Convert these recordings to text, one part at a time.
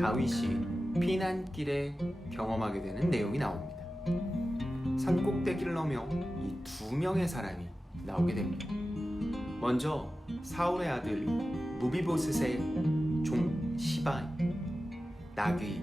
다윗이 피난길에 경험하게 되는 내용이 나옵니다. 산 꼭대기를 넘어 이 두 명의 사람이 나오게 됩니다. 먼저 사울의 아들 무비보셋의 종 시바이 나귀,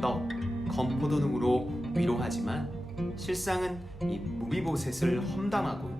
떡, 건포도 등으로 위로하지만 실상은 이 무비보셋을 험담하고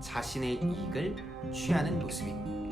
자신의 이익을 취하는 모습입니다.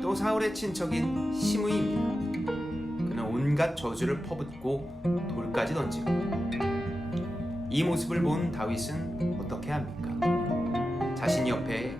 또 사울의 친척인 시므이입니다. 그는 온갖 저주를 퍼붓고 돌까지 던지고 이 모습을 본 다윗은 어떻게 합니까? 자신 옆에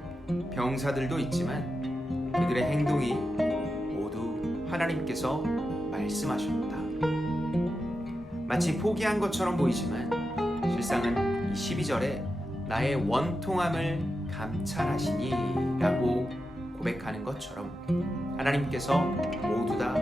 병사들도 있지만 그들의 행동이 모두 하나님께서 말씀하셨다. 마치 포기한 것처럼 보이지만 실상은 이 12절에 나의 원통함을 감찰하시니라고 고백하는 것처럼 하나님께서 모두 다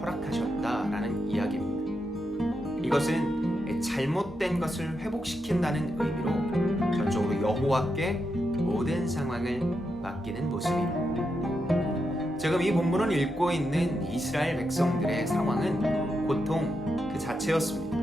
허락하셨다라는 이야기입니다. 이것은 잘못된 것을 회복시킨다는 의미로 전적으로 여호와께 모든 상황을 맡기는 모습입니다. 지금 이 본문을 읽고 있는 이스라엘 백성들의 상황은 고통 그 자체였습니다.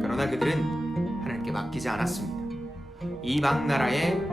그러나 그들은 하나님께 맡기지 않았습니다. 이방 나라의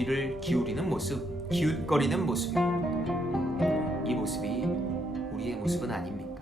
귀를 기울이는 모습, 기웃거리는 모습입니다. 이 모습이 우리의 모습은 아닙니까?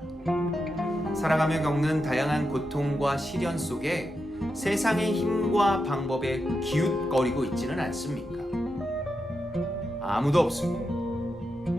살아가며 겪는 다양한 고통과 시련 속에 세상의 힘과 방법에 기웃거리고 있지는 않습니까? 아무도 없습니다.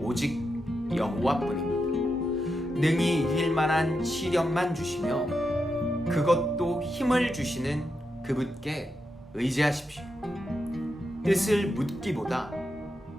오직 여호와뿐입니다. 능히 이길 만한 시련만 주시며 그것도 힘을 주시는 그분께 의지하십시오. 뜻을 묻기보다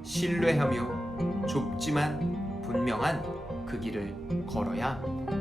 신뢰하며 좁지만 분명한 그 길을 걸어야 합니다.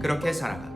그렇게 살아가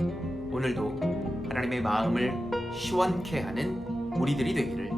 오늘도 하나님의 마음을 시원케 하는 우리들이 되기를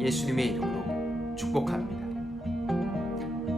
예수님의 이름으로 축복합니다.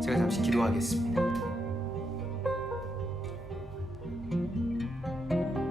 제가 잠시 기도하겠습니다.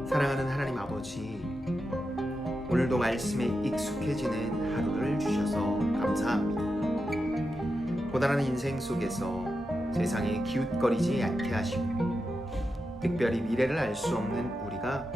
사랑하는 하나님 아버지, 오늘도 말씀에 익숙해지는 하루를 주셔서 감사합니다. 고단한 인생 속에서 세상에 기웃거리지 않게 하시고 특별히 미래를 알 수 없는 우리가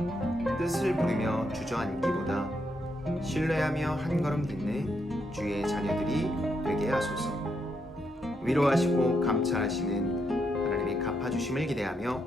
뜻을 부르며 주저앉기보다 신뢰하며 한 걸음 딛는 주의 자녀들이 되게 하소서. 위로하시고 감찰하시는 하나님의 갚아주심을 기대하며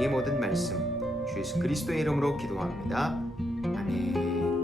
이 모든 말씀 주 예수 그리스도의 이름으로 기도합니다. 아멘.